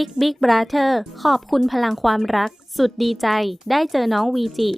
ติ๊กบิ๊กบราเธอร์ขอบคุณพลังความรัก สุดดีใจ ได้เจอน้องวีจิ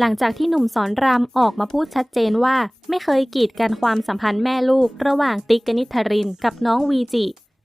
หลังจากที่หนุ่มสอนรามออกมาพูดชัดเจนว่า ไม่เคยกีดกันความสัมพันธ์แม่ลูก ระหว่างติ๊กกนิษฐรินกับน้องวีจิ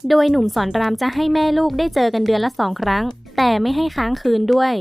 โดยหนุ่มสอนรามจะให้แม่ลูกได้เจอกันเดือนละสองครั้ง แต่ไม่ให้ค้างคืนด้วย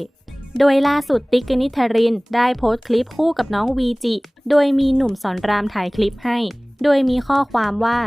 โดยล่าสุดติ๊กกนิษฐรินได้โพสต์คลิปคู่กับน้องวีจิ โดยมีหนุ่มสอนรามถ่ายคลิปให้ โดยมีข้อความว่า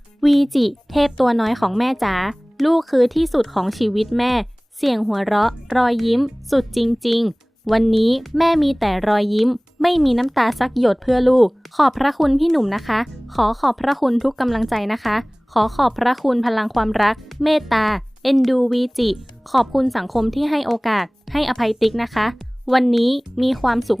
วีจิ เทพตัวน้อยของแม่จ๋า ลูกคือที่สุดของชีวิตแม่ เสียงหัวเราะ รอยยิ้ม สุดจริง ๆ วันนี้แม่มีแต่รอยยิ้ม ไม่มีน้ำตาสักหยดเพื่อลูก ขอบพระคุณพี่หนุ่มนะคะ ขอขอบพระคุณทุกกำลังใจนะคะ ขอขอบพระคุณพลังความรัก เมตตา เอ็นดูวีจิ ขอบคุณสังคมที่ให้โอกาส ให้อภัยติ๊กนะคะ วันนี้มีความสุข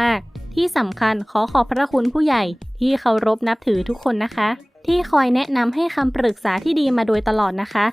มากๆ ที่สำคัญขอขอบพระคุณผู้ใหญ่ ที่เคารพนับถือทุกคนนะคะ ที่คอยแนะนำให้คำปรึกษาที่ดีมาโดยตลอดนะคะ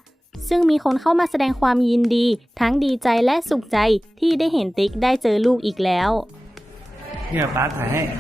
ซึ่งมีคนเข้ามาแสดงความยินดี ทั้งดีใจและสุขใจที่ได้เห็นติ๊กได้เจอลูกอีกแล้วเนี่ยป้าถ่ายให้อะ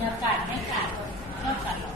อย่ากัดไม่กัดไม่กัดหรอก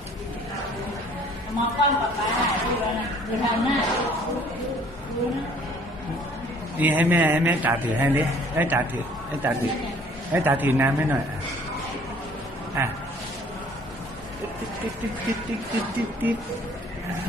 มองกล้องกับป้าดูแล้วนะดูทางหน้าดูนะนี่ให้แม่ให้แม่จ๋าถือให้ดิให้จ๋าถือให้จ๋าถือให้จ๋าถือน้ำให้หน่อย อะ อะติ๊ดติ๊ดติ๊ดติ๊ดติ๊ดติ๊ดติ๊ดโ